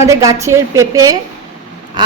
আমাদের গাছের পেঁপে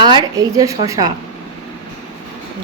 আর এই যে শশা।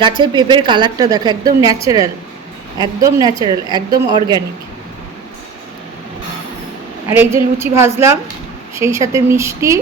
গাছের পেঁপের কালারটা দেখো, একদম ন্যাচারাল একদম ন্যাচারাল একদম অর্গ্যানিক আর এই যে লুচি ভাজলাম, সেই সাথে মিষ্টি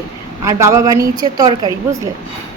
আর বাবা বানিয়েছে তরকারি, বুঝলে?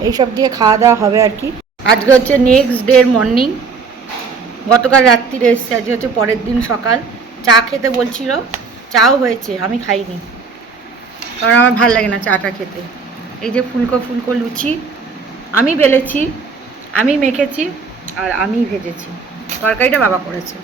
এইসব দিয়ে খাওয়া দাওয়া হবে আর কি। আজকে হচ্ছে নেক্সট ডের মর্নিং গতকাল রাত্রিরে এসছে, আজকে হচ্ছে পরের দিন সকাল। চা খেতে বলছিল, চাও হয়েছে, আমি খাইনি। কারণ আমার ভালো লাগে না চাটা খেতে। এই যে ফুলকো ফুলকো লুচি, আমি বেলেছি, আমি মেখেছি আর আমি ভেজেছি। তরকারিটা বাবা করেছে।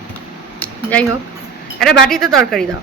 যাই হোক, একটা বাটিতে তরকারি দাও।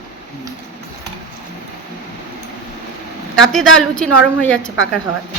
তাতে দাও লুচি নরম হয়ে যাচ্ছে পাকা খাওয়াতে।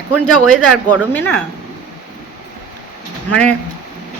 এখন যা ওয়েদার গরমে না মানে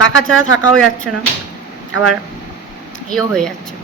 পাকা ছাড়া থাকাও যাচ্ছে না, আবার ইয়েও হয়ে যাচ্ছে।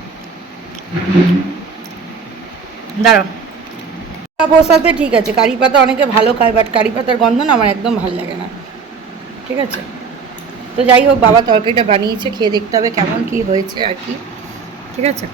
দাঁড়াও। বসাতে ঠিক আছে, কারি পাতা অনেকে ভালো খায় বাট কারি পাতার গন্ধ না আমার একদম ভালো লাগে না। ঠিক আছে? তো যাই হোক, বাবা তরকারিটা বানিয়েছে, খেয়ে দেখতে হবে কেমন, কি হয়েছে আর কি। ঠিক আছে?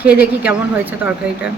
খেয়ে দেখি কেমন হয়েছে তরকারিটা।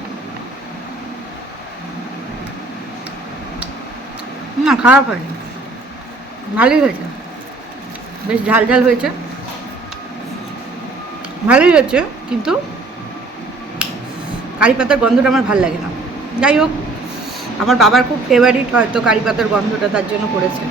না, খারাপ হয়নি। ভালোই হয়েছে। বেশ ঝাল ঝাল হয়েছে। ভালোই হয়েছে, কিন্তু কারি পাতার গন্ধটা আমার ভালো লাগে না। যাই হোক, আমার বাবার খুব ফেভারিট হয়তো কারি পাতার গন্ধটা তার জন্য করেছে।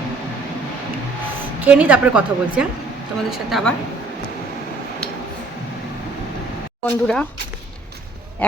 খেয়ে নিই তারপরে কথা বলছি হ্যাঁ? তোমাদের সাথে আবার। বন্ধুরা,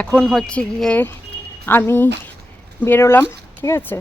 এখন হচ্ছে গিয়ে আমি বেরোলাম, ঠিক আছে?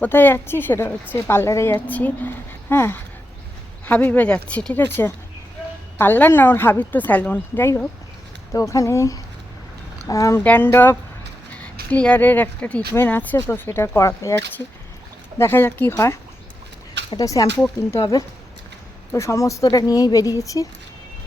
কোথায় যাচ্ছি সেটা হচ্ছে পার্লারে যাচ্ছি হ্যাঁ? হাবিবে যাচ্ছি, ঠিক আছে? পার্লার না, ওর হাবিব তো স্যালুন যাই হোক। তো ওখানে ড্যান্ড্রফ ক্লিয়ারের একটা ট্রিটমেন্ট আছে, তো সেটা করাতে যাচ্ছি। দেখা যাক কী হয়। একটা শ্যাম্পুও কিনতে হবে। তো সমস্তটা নিয়েই বেরিয়েছি।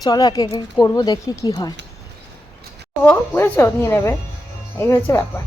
চলো একে একে করব, দেখি কি হয়। ও বুঝেছ নিয়ে নেবে। এই হচ্ছে ব্যাপার।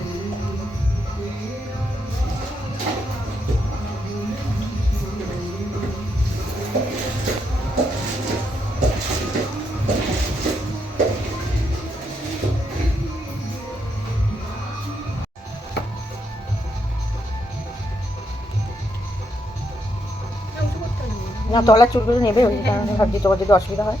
না, তলার চুলগুলো নেবে, ওই কারণে ভাবছি তোমার যদি অসুবিধা হয়।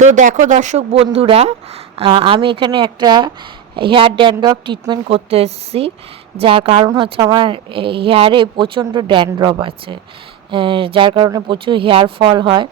তো দেখো দর্শক বন্ধুরা আমি এখানে একটা হেয়ার ড্যান্ড্রফ ট্রিটমেন্ট করতে এসেছি, যার কারণ হচ্ছে আমার হেয়ারে প্রচণ্ড ড্যান্ড্রফ আছে যার কারণে প্রচুর হেয়ার ফল হয়।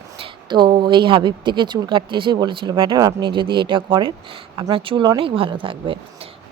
তো এই হাবিব থেকে চুল কাটতে এসে বলেছিল, ম্যাডাম, আপনি যদি এটা করেন, আপনার চুল অনেক ভালো থাকবে।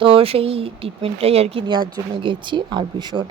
তো সেই ট্রিটমেন্টটাই আর কি নেওয়ার জন্য গেছি, আর ভীষণ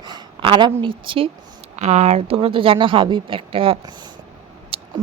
আরাম নিচ্ছি। আর তোমরা তো জানো হাবিব একটা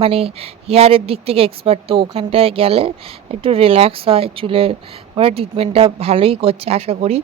মানে হেয়ারের দিক থেকে এক্সপার্ট তো ওখানটায় গেলে একটু রিল্যাক্স হয়, চুলের ওরা ট্রিটমেন্টটা ভালোই করছে আশা করি।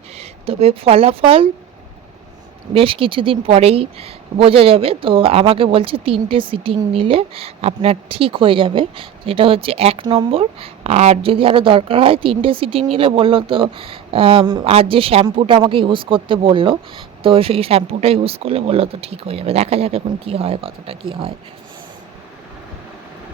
তবে ফলাফল বেশ কিছুদিন পরেই বোঝা যাবে। তো আমাকে বলছে তিনটে সিটিং নিলে আপনার ঠিক হয়ে যাবে। এটা হচ্ছে এক নম্বর। আর যদি আরও দরকার হয় তিনটে সিটিং নিলে বলল তো আর যে শ্যাম্পুটা আমাকে ইউজ করতে বলল, তো সেই শ্যাম্পুটা ইউজ করলে বলল তো ঠিক হয়ে যাবে। দেখা যাক এখন কি হয়, কতটা কি হয়।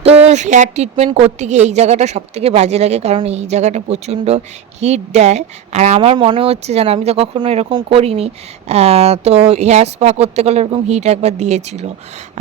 তো হেয়ার ট্রিটমেন্ট করতে গিয়ে এই জায়গাটা সব থেকে বাজে লাগে, কারণ এই জায়গাটা প্রচণ্ড হিট দেয়। আর আমার মনে হচ্ছে যেন আমি তো কখনো এরকম করিনি। তো হেয়ার স্পা করতে গেলে এরকম হিট একবার দিয়েছিল।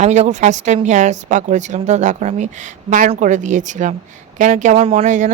আমি যখন ফার্স্ট টাইম হেয়ার স্পা করেছিলাম, তো তখন আমি বারণ করে দিয়েছিলাম। কেন কি আমার মনে হয় যেন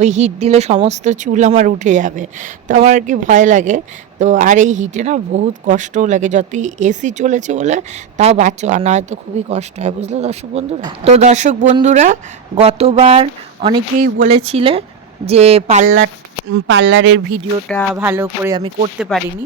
ওই হিট দিলে সমস্ত চুল আমার উঠে যাবে। তো আমার আর কি ভয় লাগে। তো আর এই হিটে না বহুত কষ্টও লাগে। যতই এসি চলেছে বলে তাও বাচ্চা আনা হয়তো খুবই কষ্ট হয়, বুঝলে দর্শক বন্ধুরা? তো দর্শক বন্ধুরা, গতবার অনেকেই বলেছিলে যে পার্লার, পার্লারের ভিডিওটা ভালো করে আমি করতে পারিনি।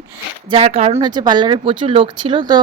যার কারণ হচ্ছে পার্লারে প্রচুর লোক ছিল তো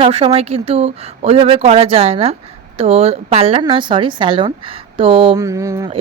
সব সময় কিন্তু ওইভাবে করা যায় না। তো পার্লার নয় সরি স্যালন তো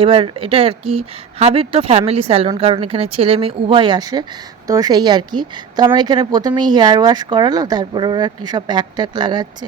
এবার এটা আর কি, হাবিব তো ফ্যামিলি স্যালন কারণ এখানে ছেলে মেয়ে উভয় আসে, তো সেই আর কি। তো আমার এখানে প্রথমেই হেয়ার ওয়াশ করালো, তারপরে ওরা কী সব প্যাক ট্যাক লাগাচ্ছে,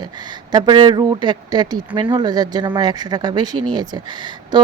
তারপরে রুট একটা ট্রিটমেন্ট হলো, যার জন্য আমার একশো টাকা বেশি নিয়েছে। তো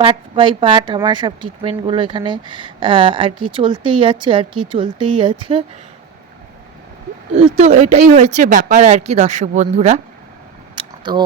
পার্ট বাই পার্ট আমার সব ট্রিটমেন্টগুলো এখানে আর কি চলতেই আছে, আর কি চলতেই আছে। তো এটাই হয়েছে ব্যাপার আর কি দর্শক বন্ধুরা। তো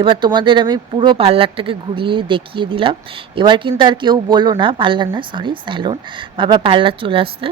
এবার তোমাদের আমি পুরো পার্লারটাকে ঘুরিয়ে দেখিয়ে দিলাম। এবার কিন্তু আর কেউ বলো না, পার্লার না সরি স্যালন বারবার পার্লার চলে আসতে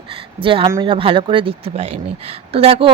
যে আমরা ভালো করে দেখতে পাইনি। তো দেখো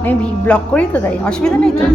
আমি ব্লগ করি তো তাই, অসুবিধা নেই তো?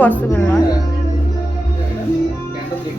পসিবল নয়।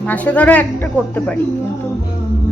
মাসে ধরো একটা করতে পারি, কিন্তু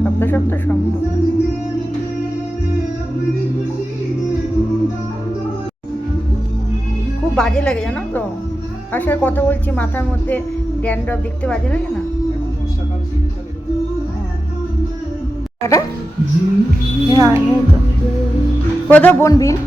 সপ্তাহ সপ্তাহ সম্ভব খুব বাজে লাগে, জানো তো? সাথে কথা বলছি, মাথার মধ্যে ড্যান্ড্রফ দেখতে বাজে লাগে না? হ্যাঁ। কোথাও বোন বিল?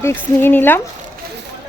কসমেটিক্স নিয়ে নিলাম।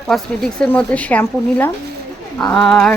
কসমেটিক্সের মধ্যে শ্যাম্পু নিলাম আর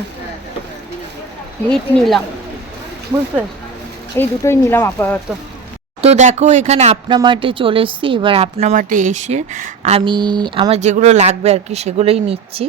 হিট নিলাম। বুঝতে এই দুটোই নিলাম আপাতত। তো দেখো, এখানে আপনা মাঠে চলে এসেছি। এবার আপনা মাঠে এসে আমি, আমার যেগুলো লাগবে আর কি, সেগুলোই নিচ্ছি।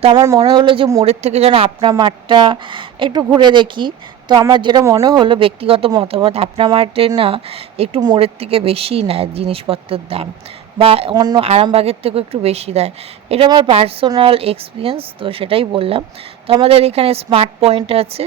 তো আমার মনে হলো যে মোড়ের থেকে যেন আপনা মাঠটা একটু ঘুরে দেখি। তো আমার যেটা মনে হলো, ব্যক্তিগত মতামত, আপনা মার্টে না একটু মোড়ের থেকে বেশি নেয় জিনিসপত্রের দাম। বা অন্য আরামবাগের থেকেও একটু বেশি দেয়। এটা আমার পার্সোনাল এক্সপিরিয়েন্স তো সেটাই বললাম। তো আমাদের এখানে স্মার্ট পয়েন্ট আছে।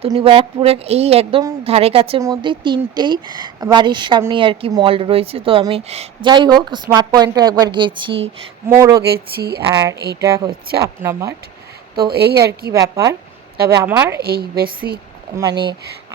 তো নিবারকপুরে এই একদম ধারে কাছের মধ্যেই তিনটেই বাড়ির সামনেই আর কি মল রয়েছে। তো আমি যাই হোক স্মার্ট পয়েন্টও একবার গেছি, মোড়ও গেছি, আর এইটা হচ্ছে আপনা মাঠ। তো এই আর কি ব্যাপার। তবে আমার এই বেসিক মানে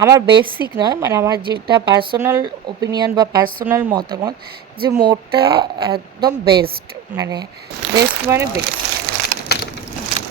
আমার বেসিক নয় মানে আমার যেটা পার্সোনাল ওপিনিয়ন বা পার্সোনাল মতামত যে মোড়টা একদম বেস্ট মানে বেস্ট মানে বেস্ট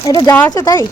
এটা যা আছে তাই?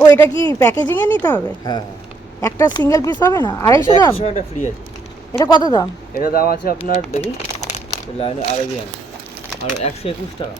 ও এটা কি প্যাকেজিংয়ে নিতে হবে? হ্যাঁ একটা সিঙ্গেল পিস হবে না? আড়াইশো দাম? এটা ফ্রি আছে। এটা কত দাম? এটা দাম আছে আপনার দেখি লাইনে আরেবিয়ান আর একশো একুশ টাকা।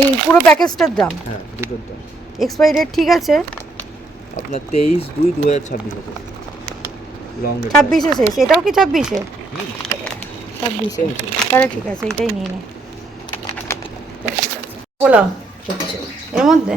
এই পুরো প্যাকেজটার দাম? হ্যাঁ দুটোর দাম। এক্সপায়ারি ডেট ঠিক আছে। আপনার তেইশ দুই দু হাজার ছাব্বিশ আছে। লং ছাব্বিশে শেষ এটাও কি ছাব্বিশে? ছাব্বিশে. তাহলে ঠিক আছে এটাই নিয়ে নে। পোলাও এর মধ্যে?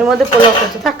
এর মধ্যে পোলাও করছে থাক।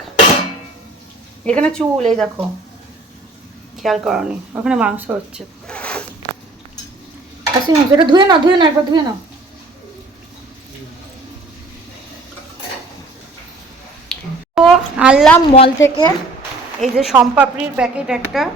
এখানে চুল এই দেখো। খেয়াল করনি ওখানে মাংস হচ্ছে। খাসি মাংস এটা ধুয়ে নাও ধুয়ে না একবার ধুয়ে নাও তো আনলাম মল থেকে। এই যে সম্পাপড়ির প্যাকেট একটা,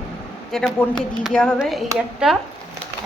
যেটা বোনকে দিয়ে দেওয়া হবে, এই একটা।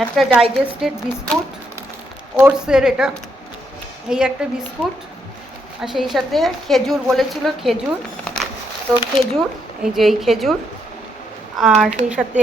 একটা ডাইজেস্টেড বিস্কুট, ওটসের এটা, এই একটা বিস্কুট। আর সেই সাথে খেজুর বলেছিল, খেজুর। তো খেজুর, এই যে এই খেজুর। আর সেই সাথে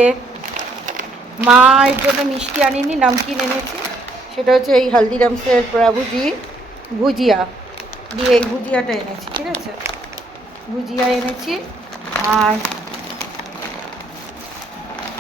মা এর জন্য মিষ্টি আনিনি, নামকিন এনেছি। সেটা হচ্ছে এই হালদিরামসের প্রভুজি ভুজিয়া। দিয়ে এই ভুজিয়াটা এনেছি, ঠিক আছে? ভুজিয়া এনেছি। আর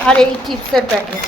আর এই চিপসের প্যাকেট।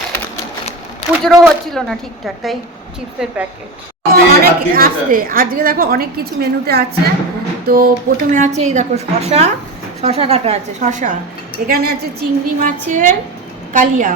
খুচরো হচ্ছিল না ঠিকঠাক, তাই চিপসের প্যাকেট। অনেক আসছে আজকে দেখো অনেক কিছু মেনুতে আছে। তো প্রথমে আছে এই দেখো শশা শশা কাটা আছে শশা এখানে আছে চিংড়ি মাছের কালিয়া।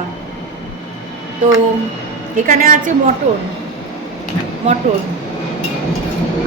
তো এখানে আছে মটন। মটন।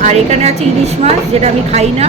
আর এখানে আছে ইলিশ মাছ, যেটা আমি খাই না।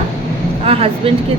আমার হাজব্যান্ডকে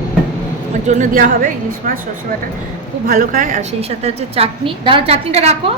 জন্য দেওয়া হবে ইলিশ মাছ, সর্ষে বাটা। খুব ভালো খায়। আর সেই সাথে হচ্ছে চাটনি। দাঁড়া চাটনিটা রাখো।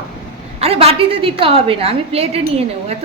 আরে বাটিতে দিতে হবে না, আমি প্লেটে নিয়ে নেব। এত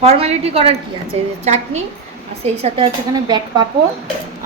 ফর্মালিটি করার কি আছে? চাটনি, আর সেই সাথে আছে এখানে ব্যাট পাঁপড়।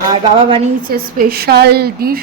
আর বাবা বানিয়েছে স্পেশাল ডিশ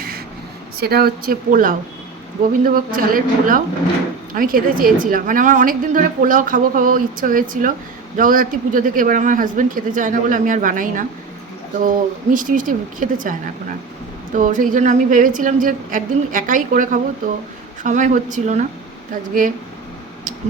সেটা হচ্ছে পোলাও। গোবিন্দভোগ চালের পোলাও। আমি খেতে চেয়েছিলাম। মানে আমার অনেক দিন ধরে পোলাও খাব খাব ইচ্ছা হয়েছিল। জগদ্ধাত্রী পুজো থেকে এবার আমার হাজব্যান্ড খেতে চায় না বলে আমি আর বানাই না। তো মিষ্টি মিষ্টি খেতে চায় না এখন আর। তো সেই জন্য আমি ভেবেছিলাম যে একদিন একাই করে খাব তো সময় হচ্ছিল না। তো আজকে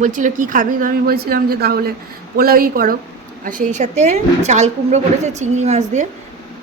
বলছিল কি খাবি? তো আমি বলছিলাম যে তাহলে পোলাওই করো। আর সেই সাথে চাল কুমড়ো করেছে চিংড়ি মাছ দিয়ে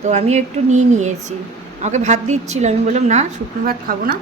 তো আমি একটু নিয়ে নিয়েছি। আমাকে ভাত দিচ্ছিল আমি বললাম না শুকনো ভাত খাব না।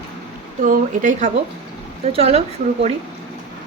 তো এটাই খাব। তো চলো শুরু করি।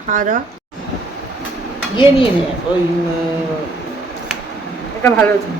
খাওয়া দাওয়া। ইয়ে নিয়ে নে। ওই এটা ভালো হয়েছে।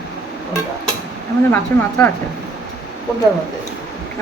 আমাদের মাছের মাথা আছে। কোনটার মধ্যে?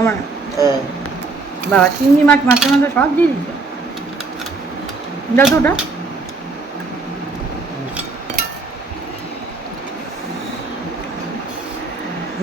আমার হ্যাঁ। বাবা চিংড়ি মাছ মাছের মাথা সব দিয়ে দিচ্ছে তো ওটা।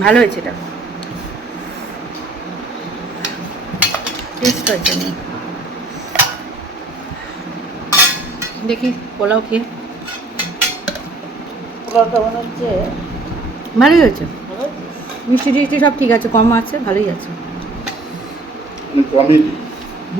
ভালো হয়েছে এটা। টেস্ট হয়েছে দেখি পোলাও খেয়ে। পোলাওটা মনে হচ্ছে ভালোই হয়েছে। মিষ্টি টিষ্টি সব ঠিক আছে কম আছে ভালোই আছে।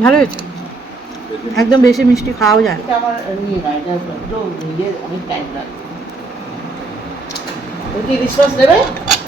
ভালো হয়েছে? একদম বেশি মিষ্টি খাওয়াও যায় না। এটা আমার নিয়ে না এটা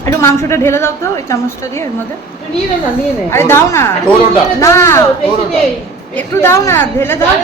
একটু মাংসটা ঢেলে দাও তো ওই চামচটা দিয়ে এর মধ্যে। একটু নিয়ে নে না নিয়ে নে। আরে দাও না। নে। একটু দাও না ঢেলে দাও।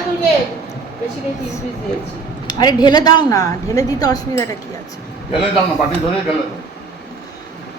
আরে ঢেলে দাও না ঢেলে দিতে অসুবিধাটা কি আছে? গেলে দাও না বাটি ধরে গেলে দাও। ঢেলে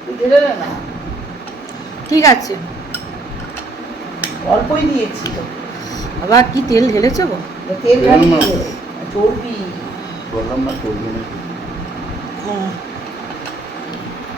নে না। ঠিক আছে। অল্পই দিয়েছি তো। আবার কি তেল ঢেলেছো গো? তেল না। চর্বি। বললাম না চলবে না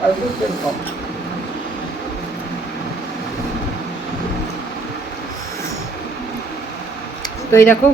অল্প তেল কম। তো এই দেখো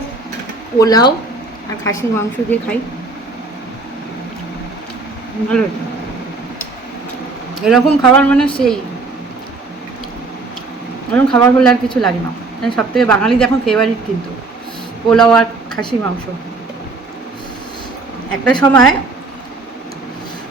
পোলাও আর খাসির মাংস দিয়ে খাই। ভালো হয়েছে। এরকম খাবার মানে সেই। এরকম খাবার হলে আর কিছু লাগে না। মানে সব থেকে বাঙালিদের এখন ফেভারিট কিন্তু। পোলাও আর খাসির মাংস। একটা সময়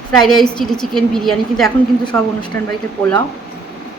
fried rice chilli chicken biryani কিন্তু এখন কিন্তু সব অনুষ্ঠান বাড়িতে পোলাও,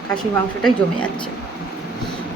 খাসির মাংসটাই জমে যাচ্ছে।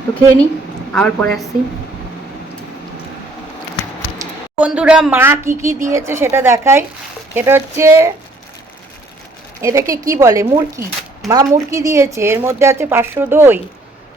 তো খেয়ে নিই আবার পরে আসছি। বন্ধুরা মা কি কি দিয়েছে সেটা দেখাই। এটা হচ্ছে এটাকে কি বলে? মুরকি। মা মুরকি দিয়েছে। এর মধ্যে আছে পাঁচশো দই,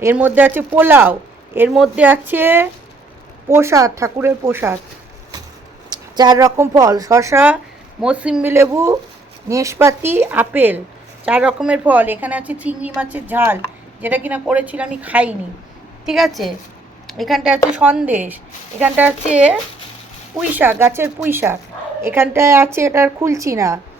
এর মধ্যে আছে পোলাও, এর মধ্যে আছে প্রসাদ, ঠাকুরের প্রসাদ। চার রকম ফল শশা মৌসুম্বি লেবু নেশপাতি আপেল। চার রকমের ফল। এখানে আছে চিংড়ি মাছের ঝাল, যেটা কিনা করেছিল আমি খাইনি। ঠিক আছে? এখানটা আছে সন্দেশ এখানটা আছে পুঁই শাক গাছের পুঁই শাক এখানটায় আছে এটার খুলছি না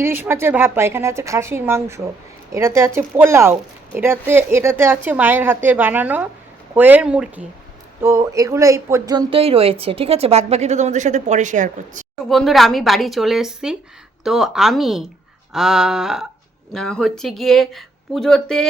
ইলিশ মাছের ভাপা এখানে আছে খাসির মাংস, এটাতে আছে পোলাও, এটাতে এটাতে আছে মায়ের হাতের বানানো খোয়ের মুরগি। তো এগুলো এই পর্যন্তই রয়েছে, ঠিক আছে? বাদ বাকিটা তোমাদের সাথে পরে শেয়ার করছি। তো বন্ধুরা, আমি বাড়ি চলে এসেছি। তো আমি হচ্ছে গিয়ে পুজোতে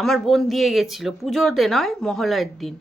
আমার বোন দিয়ে গেছিল। পুজোতে নয় মহালয়ের দিন।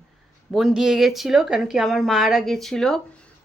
বোন দিয়ে গেছিল, কেন কি আমার মারা গেছিল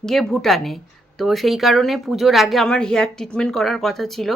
গিয়ে ভুটানে। তো সেই কারণে পুজোর আগে আমার হেয়ার ট্রিটমেন্ট করার কথা ছিল।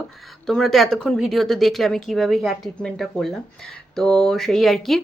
তোমরা তো এতক্ষণ ভিডিওতে দেখলে আমি কীভাবে হেয়ার ট্রিটমেন্টটা করলাম। তো সেই আর কি।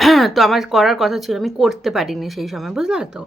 তো আমার করার কথা ছিল, আমি করতে পারিনি সেই সময়, বুঝলা তো?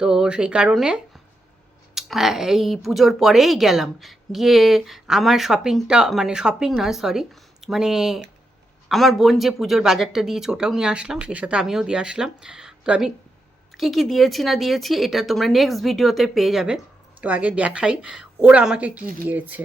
তো সেই কারণে এই পুজোর পরেই গেলাম। গিয়ে আমার শপিংটা মানে শপিং নয় সরি মানে আমার বোন যে পুজোর বাজারটা দিয়েছে ওটাও নিয়ে আসলাম, সেই সাথে আমিও দিয়ে আসলাম। তো আমি কী কী দিয়েছি না দিয়েছি, এটা তোমরা নেক্সট ভিডিওতে পেয়ে যাবে। তো আগে দেখাই, ওরা আমাকে কি দিয়েছে?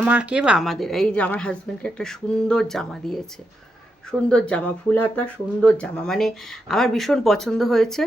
আমাকে বা আমাদের, এই যে আমার হাজব্যান্ডকে একটা সুন্দর জামা দিয়েছে। সুন্দর জামা, ফুল হাতা, সুন্দর জামা। মানে আমার ভীষণ পছন্দ হয়েছে,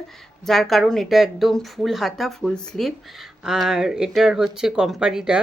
যার কারণ এটা একদম ফুল হাতা, ফুল স্লিভ আর এটার হচ্ছে কোম্পানিটা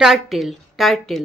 টার্টেল টার্টেল।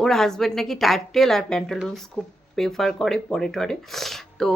ওর হাজব্যান্ড নাকি টার্টেল আর প্যান্টালুন্স খুব প্রেফার করে, পরে টরে। তো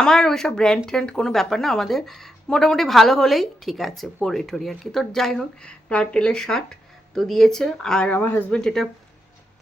আমার ওইসব ব্র্যান্ড ট্র্যান্ড কোনো ব্যাপার না, আমাদের মোটামুটি ভালো হলেই ঠিক আছে পরে টরি আর কি। তো যাই হোক টার্টেলের শার্ট তো দিয়েছে, আর আমার হাজব্যান্ড এটা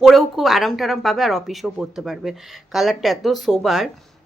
পরেও খুব আরাম টারাম পাবে আর অফিসেও পরতে পারবে। কালারটা এত সোবার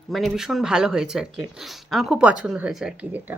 মানে ভীষণ ভালো হয়েছে আর কি। আমার খুব পছন্দ হয়েছে আর কি যেটা।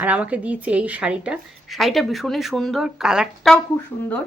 আর আমাকে দিয়েছে এই শাড়িটা। শাড়িটা ভীষণই সুন্দর কালারটাও খুব সুন্দর।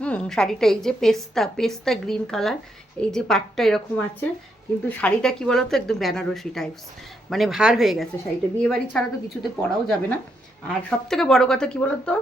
হুম, শাড়িটা এই যে পেস্তা পেস্তা গ্রিন কালার এই যে পাটটা এরকম আছে। কিন্তু শাড়িটা কি বলতো? একদম বেনারসি টাইপস মানে ভার হয়ে গেছে শাড়িটা। বিয়ে বাড়ি ছাড়া তো কিছুতে পরাও যাবে না। আর সব থেকে বড়ো কথা কী বলতো?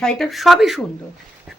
শাড়িটা সবই সুন্দর,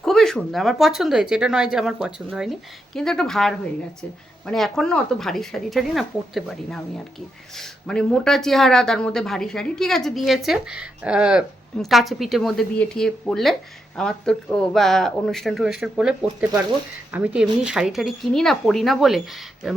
খুবই সুন্দর। আমার পছন্দ হয়েছে। এটা নয় যে আমার পছন্দ হয়নি, কিন্তু একটা ভার হয়ে গেছে। মানে এখন না অত ভারী শাড়ি টাড়ি না পরতে পারি না আমি আর কি। মানে মোটা চেহারা, তার মধ্যে ভারী শাড়ি, ঠিক আছে, দিয়েছে। কাছে পিঠের মধ্যে বিয়ে ঠিয়ে পরলে আমার তো বা অনুষ্ঠান টনুষ্ঠান পরলে পরতে পারব। আমি তো এমনি শাড়ি টাড়ি কিনি না, পরি না বলে,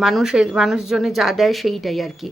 মানুষের, মানুষজনে যা দেয় সেইটাই আর কি।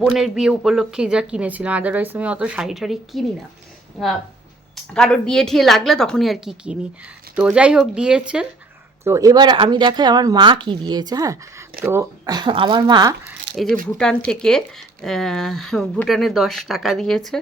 বোনের বিয়ে উপলক্ষেই যা কিনেছিলাম আদারওয়াইজ আমি অত শাড়ি টাড়ি কিনি না। কারোর বিয়ে ঠিয়ে লাগলে তখনই আর কি কিনি। তো যাই হোক, দিয়েছে। তো এবার আমি দেখাই আমার মা কি দিয়েছে হ্যাঁ? তো আমার মা এই যে ভুটান থেকে আহ, ভুটানের দশ টাকা দিয়েছে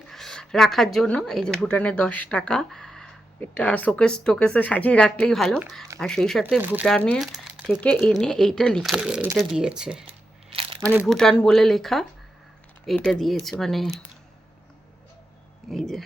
রাখার জন্য। এই যে ভুটানের দশ টাকা এটা শোকেস টোকেসে সাজিয়ে রাখলেই ভালো। আর সেই সাথে ভুটানে থেকে এনে এইটা লিখে এইটা দিয়েছে। মানে ভুটান বলে লেখা এইটা দিয়েছে মানে এই যে।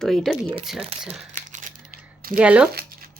তো এইটা দিয়েছে আচ্ছা। গেল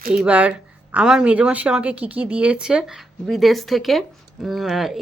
এইবার আমার মেজমাসি আমাকে কি কি দিয়েছে বিদেশ থেকে?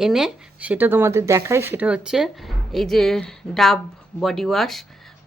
এনে সেটা তোমাদের দেখাই, সেটা হচ্ছে এই যে ডাব বডি ওয়াশ,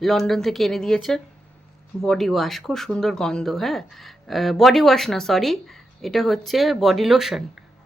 লন্ডন থেকে এনে দিয়েছে বডি ওয়াশ, খুব সুন্দর গন্ধ হ্যাঁ? বডি ওয়াশ না সরি এটা হচ্ছে বডি লোশন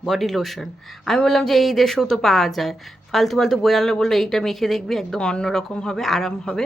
বডি লোশন। আমি বললাম যে এই দেশেও তো পাওয়া যায়। ফালতু ফালতু বই আনলে বলল, এইটা মেখে দেখবি, একদম অন্যরকম হবে, আরাম হবে।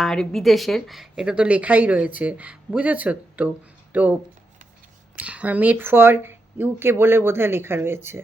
আর বিদেশের, এটা তো লেখাই রয়েছে, বুঝেছ তো? তো মেড ফর ইউকে বলে বোধহয় লেখা রয়েছে।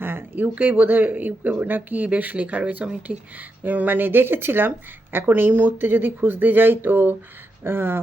হ্যাঁ ইউকেই বোধহয় ইউকে না কি বেশ লেখা রয়েছে, আমি ঠিক মানে দেখেছিলাম। এখন এই মুহূর্তে যদি খুঁজতে যাই তো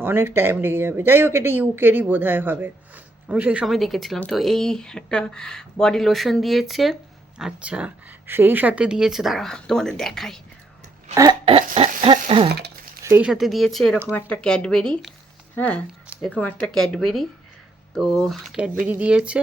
অনেক টাইম লেগে যাবে। যাই হোক, এটা ইউকেরই বোধহয় হবে। আমি সেই সময় দেখেছিলাম। তো এই একটা বডি লোশন দিয়েছে। আচ্ছা সেই সাথে দিয়েছে দাঁড়া তোমাদের দেখাই। সেই সাথে দিয়েছে এরকম একটা ক্যাডবেরি হ্যাঁ এরকম একটা ক্যাডবেরি তো ক্যাডবেরি দিয়েছে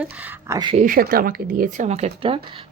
আর সেই সাথে আমাকে দিয়েছে আমাকে একটা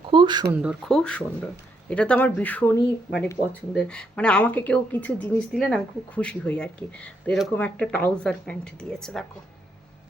খুব সুন্দর খুব সুন্দর। এটা তো আমার ভীষণই মানে পছন্দের। মানে আমাকে কেউ কিছু জিনিস দিলেন আমি খুব খুশি হই আর কি। তো এরকম একটা ট্রাউজার প্যান্ট দিয়েছে, দেখো।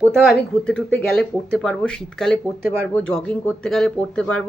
কোথাও আমি ঘুরতে টুরতে গেলে পরতে পারব, শীতকালে পরতে পারব, জগিং করতে গেলে পরতে পারব।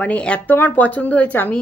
মানে এত আমার পছন্দ হয়েছে। আমি,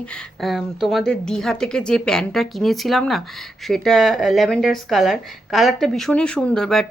তোমাদের দীঘা থেকে যে প্যান্টটা কিনেছিলাম না, সেটা ল্যাভেন্ডার্স কালার। কালারটা ভীষণই সুন্দর, বাট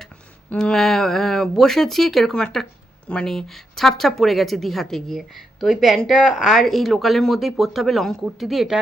বসেছি, কীরকম একটা মানে ছাপ ছাপ পড়ে গেছে দীঘাতে গিয়ে। তো ওই প্যান্টটা আর এই লোকালের মধ্যেই পরতে হবে, লং কুর্তি দিয়ে। এটা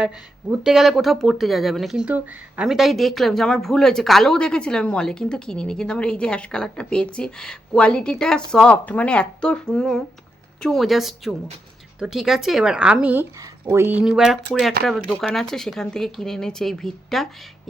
ঘুরতে গেলে কোথাও পরতে যাওয়া যাবে না। কিন্তু আমি তাই দেখলাম যে, আমার ভুল হয়েছে। কালোও দেখেছিলাম মলে কিন্তু কিনিনি। কিন্তু আমার এই যে অ্যাশ কালারটা পেয়েছি কোয়ালিটিটা সফট মানে এত সুন্দর, চুমো জাস্ট চুমো। তো ঠিক আছে, এবার আমি ওই নিউ একটা দোকান আছে, সেখান থেকে কিনে এনেছি এই ভিটটা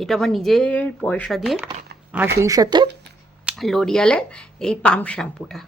এটা আমার নিজের পয়সা দিয়ে। আর সেই সাথে লোরিয়ালের এই পাম্প শ্যাম্পুটা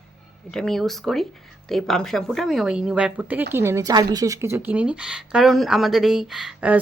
এটা আমি ইউজ করি। তো এই পাম্প শ্যাম্পুটা আমি ওই নিউ ব্যারাকপুর থেকে কিনে নিয়েছি আর বিশেষ কিছু কিনিনি। কারণ আমাদের এই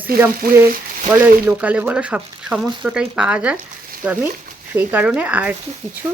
শ্রীরামপুরে বলো, এই লোকালে বলো, সব, সমস্তটাই পাওয়া যায়। তো আমি সেই কারণে আর কি কিছু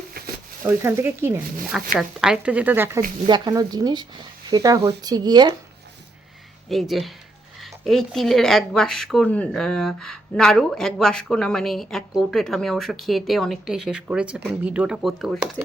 ওইখান থেকে কিনে আনি। আচ্ছা আরেকটা যেটা দেখা, দেখানোর জিনিস, সেটা হচ্ছে গিয়ে এই যে এই তিলের এক বাস্ক নাড়ু, এক বাস্ক না মানে এক কৌটো এটা আমি অবশ্য খেতে অনেকটাই শেষ করেছি, এখন ভিডিওটা করতে বসেছে।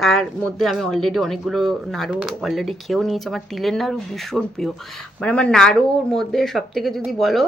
তার মধ্যে আমি অলরেডি অনেকগুলো নাড়ু অলরেডি খেয়েও নিয়েছি। আমার তিলের নাড়ু ভীষণ প্রিয়। মানে আমার নাড়ুর মধ্যে সবথেকে যদি বলো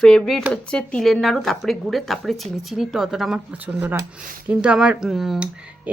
ফেভারিট হচ্ছে তিলের নাড়ু, তারপরে গুড়ের, তারপরে চিনি। চিনিটা অতটা আমার পছন্দ নয়। কিন্তু আমার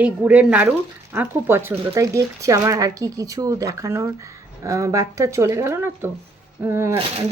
এই গুড়ের নাড়ু আমার খুব পছন্দ। তাই দেখছি আমার আর কি কিছু দেখানোর বার্তা চলে গেল না তো?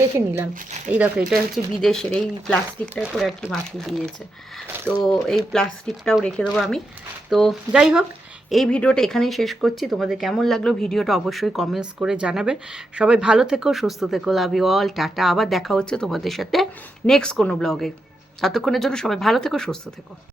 দেখে নিলাম। এই দেখো, এটা হচ্ছে বিদেশের, এই প্লাস্টিকটা করে আর কি মাখিয়ে দিয়েছে। তো এই প্লাস্টিকটাও রেখে দেবো আমি। তো যাই হোক, এই ভিডিওটা এখানেই শেষ করছি। তোমাদের কেমন লাগল ভিডিওটা অবশ্যই কমেন্টস করে জানাবে। সবাই ভালো থেকো, সুস্থ থেকো লাভ ইউ অল টাটা। আবার দেখা হচ্ছে তোমাদের সাথে নেক্সট কোনো ব্লগে ততক্ষণের জন্য সবাই ভালো থেকো, সুস্থ থেকো।